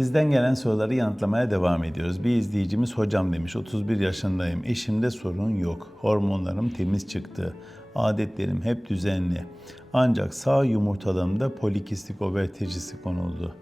Sizden gelen soruları yanıtlamaya devam ediyoruz. Bir izleyicimiz hocam demiş 31 yaşındayım. Eşimde sorun yok. Hormonlarım temiz çıktı. Adetlerim hep düzenli. Ancak sağ yumurtalığımda polikistik over teşhisi konuldu.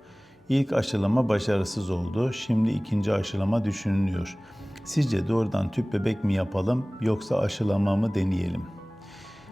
İlk aşılama başarısız oldu. Şimdi ikinci aşılama düşünülüyor. Sizce doğrudan tüp bebek mi yapalım yoksa aşılama mı deneyelim?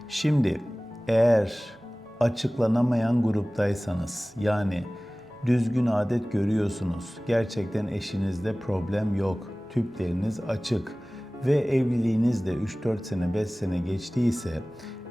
Şimdi eğer açıklanamayan gruptaysanız yani düzgün adet görüyorsunuz, gerçekten eşinizde problem yok, tüpleriniz açık. Ve evliliğiniz de 3-4 sene 5 sene geçtiyse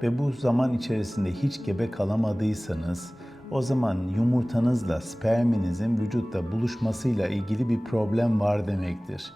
ve bu zaman içerisinde hiç gebe kalamadıysanız o zaman yumurtanızla sperminizin vücutta buluşmasıyla ilgili bir problem var demektir.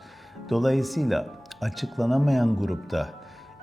Dolayısıyla açıklanamayan grupta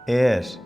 eğer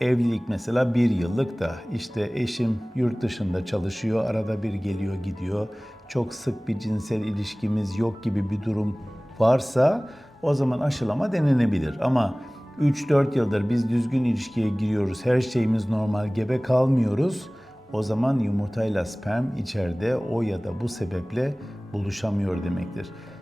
evlilik mesela bir yıllık da işte eşim yurt dışında çalışıyor, arada bir geliyor gidiyor, çok sık bir cinsel ilişkimiz yok gibi bir durum varsa o zaman aşılama denenebilir. Ama 3-4 yıldır biz düzgün ilişkiye giriyoruz, her şeyimiz normal, gebe kalmıyoruz. O zaman yumurtayla sperm içeride o ya da bu sebeple buluşamıyor demektir.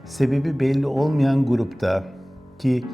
Sebebi belli olmayan grupta ki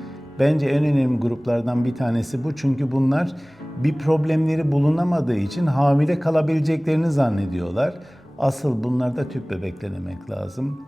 bence en önemli gruplardan bir tanesi bu çünkü bunlar bir problemleri bulunamadığı için hamile kalabileceklerini zannediyorlar. Asıl bunlarda tüp bebek denemek lazım.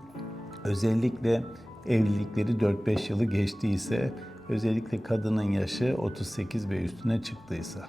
Özellikle evlilikleri 4-5 yılı geçtiyse, özellikle kadının yaşı 38 ve üstüne çıktıysa.